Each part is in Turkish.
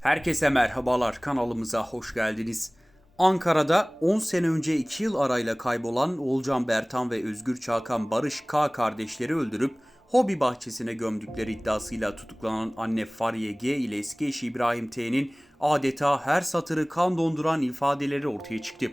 Herkese merhabalar kanalımıza hoş geldiniz. Ankara'da 10 sene önce 2 yıl arayla kaybolan Oğulcan Bertan ve Özgür Çakan Barış K kardeşleri öldürüp hobi bahçesine gömdükleri iddiasıyla tutuklanan anne Fariye G ile eski eşi İbrahim T'nin adeta her satırı kan donduran ifadeleri ortaya çıktı.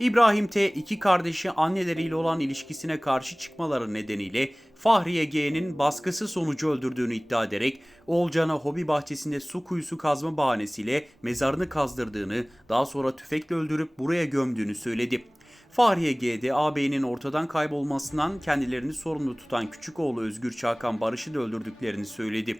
İbrahim T iki kardeşi anneleriyle olan ilişkisine karşı çıkmaları nedeniyle Fahriye G'nin baskısı sonucu öldürdüğünü iddia ederek Oğulcan'a hobi bahçesinde su kuyusu kazma bahanesiyle mezarını kazdırdığını, daha sonra tüfekle öldürüp buraya gömdüğünü söyledi. Fahriye G'de ağabeyinin ortadan kaybolmasından kendilerini sorumlu tutan küçük oğlu Özgür Çakan Barış'ı da öldürdüklerini söyledi.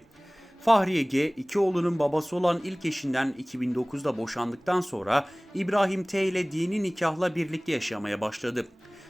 Fahriye G, iki oğlunun babası olan ilk eşinden 2009'da boşandıktan sonra İbrahim T ile dini nikahla birlikte yaşamaya başladı.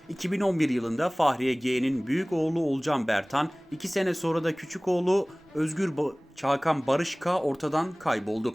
2011 yılında Fahriye G'nin büyük oğlu Olcan Bertan, iki sene sonra da küçük oğlu Özgür Ba- Çakan Barış K ortadan kayboldu.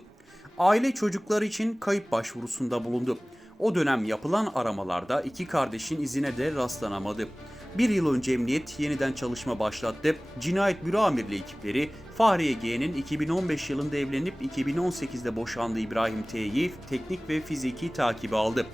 Aile çocukları için kayıp başvurusunda bulundu. O dönem yapılan aramalarda iki kardeşin izine de rastlanamadı. Bir yıl önce emniyet yeniden çalışma başlattı. Cinayet Büro Amirliği ekipleri Fahriye G'nin 2015 yılında evlenip 2018'de boşandığı İbrahim T'yi teknik ve fiziki takibi aldı.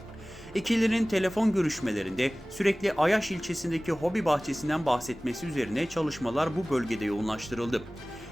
İkilinin telefon görüşmelerinde sürekli Ayaş ilçesindeki hobi bahçesinden bahsetmesi üzerine çalışmalar bu bölgede yoğunlaştırıldı.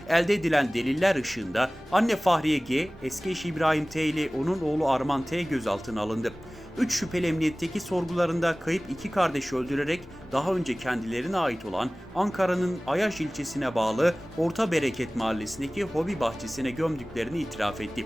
Elde edilen deliller ışığında anne Fahriye G, eski eşi İbrahim T ile onun oğlu Arman T gözaltına alındı. Üç şüpheli emniyetteki sorgularında kayıp iki kardeşi öldürerek daha önce kendilerine ait olan Ankara'nın Ayaş ilçesine bağlı Orta Bereket mahallesindeki hobi bahçesine gömdüklerini itiraf etti.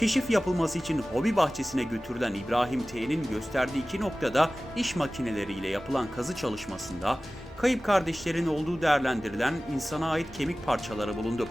Keşif yapılması için hobi bahçesine götürülen İbrahim T'nin gösterdiği iki noktada iş makineleriyle yapılan kazı çalışmasında kayıp kardeşlerin olduğu değerlendirilen insana ait kemik parçaları bulundu.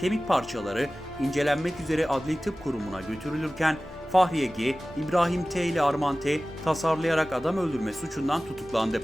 Kemik parçaları incelenmek üzere Adli Tıp Kurumu'na götürülürken Fahriye G, İbrahim T ile Arman T tasarlayarak adam öldürme suçundan tutuklandı.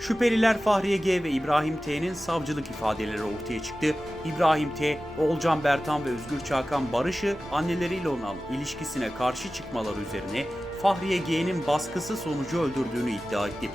Şüpheliler Fahriye G ve İbrahim T'nin savcılık ifadeleri ortaya çıktı. İbrahim T, Olcan Bertan ve Özgür Çakan Barış'ı anneleriyle olan ilişkisine karşı çıkmaları üzerine Fahriye G'nin baskısı sonucu öldürdüğünü iddia etti.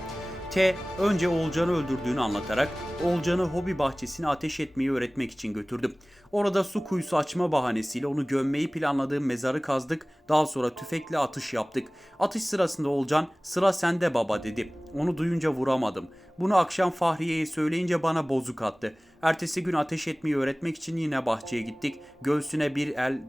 T önce Oğulcan'ı öldürdüğünü anlatarak Oğulcan'ı hobi bahçesine ateş etmeyi öğretmek için götürdü. Orada su kuyusu açma bahanesiyle onu gömmeyi planladığım mezarı kazdık. Daha sonra tüfekle atış yaptık. Atış sırasında Oğulcan sıra sende baba dedi. Onu duyunca vuramadım. Bunu akşam Fahriye'ye söyleyince bana bozuk attı. Ertesi gün ateş etmeyi öğretmek için yine bahçeye gittik. Göğsüne bir el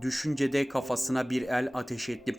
düşüncede kafasına bir el ateş ettim.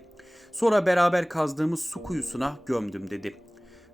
Sonra beraber kazdığımız su kuyusuna gömdüm dedi.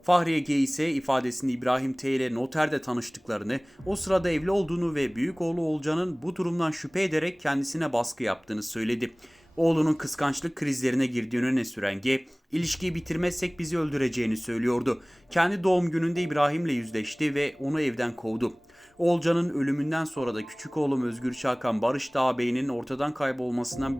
Fahriye G ise ifadesinde İbrahim T ile noterde tanıştıklarını, o sırada evli olduğunu ve büyük oğlu Olcan'ın bu durumdan şüphe ederek kendisine baskı yaptığını söyledi. Oğlunun kıskançlık krizlerine girdiğini öne süren G, ilişkiyi bitirmezsek bizi öldüreceğini söylüyordu. Kendi doğum gününde İbrahim'le yüzleşti ve onu evden kovdu. Olcan'ın ölümünden sonra da küçük oğlum Özgür Çakan Barış Dağ Bey'in ortadan kaybolmasından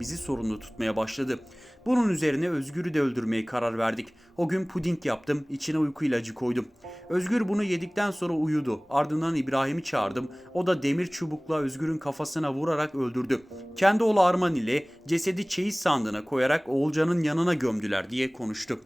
bizi sorumlu tutmaya başladı. Bunun üzerine Özgür'ü de öldürmeye karar verdik. O gün puding yaptım, içine uyku ilacı koydum. Özgür bunu yedikten sonra uyudu. Ardından İbrahim'i çağırdım. O da demir çubukla Özgür'ün kafasına vurarak öldürdü. Kendi oğlu Arman ile cesedi çeyiz sandığına koyarak Oğulcan'ın yanına gömdüler diye konuştu.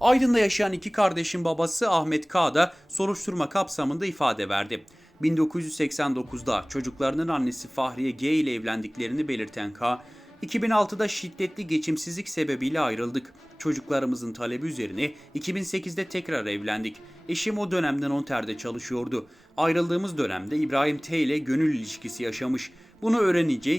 Aydın'da yaşayan iki kardeşin babası Ahmet K. da soruşturma kapsamında ifade verdi. 1989'da çocuklarının annesi Fahriye G ile evlendiklerini belirten K, 2006'da şiddetli geçimsizlik sebebiyle ayrıldık. Çocuklarımızın talebi üzerine 2008'de tekrar evlendik. Eşim o dönemden Onter'de çalışıyordu. Ayrıldığımız dönemde İbrahim T ile gönül ilişkisi yaşamış. Bunu öğrenince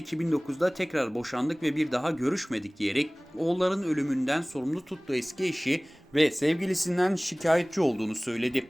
2009'da tekrar boşandık ve bir daha görüşmedik diyerek oğulların ölümünden sorumlu tuttuğu eski eşi ve sevgilisinden şikayetçi olduğunu söyledi.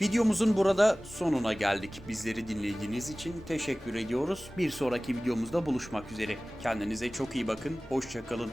Videomuzun burada sonuna geldik. Bizleri dinlediğiniz için teşekkür ediyoruz. Bir sonraki videomuzda buluşmak üzere. Kendinize çok iyi bakın. Hoşçakalın.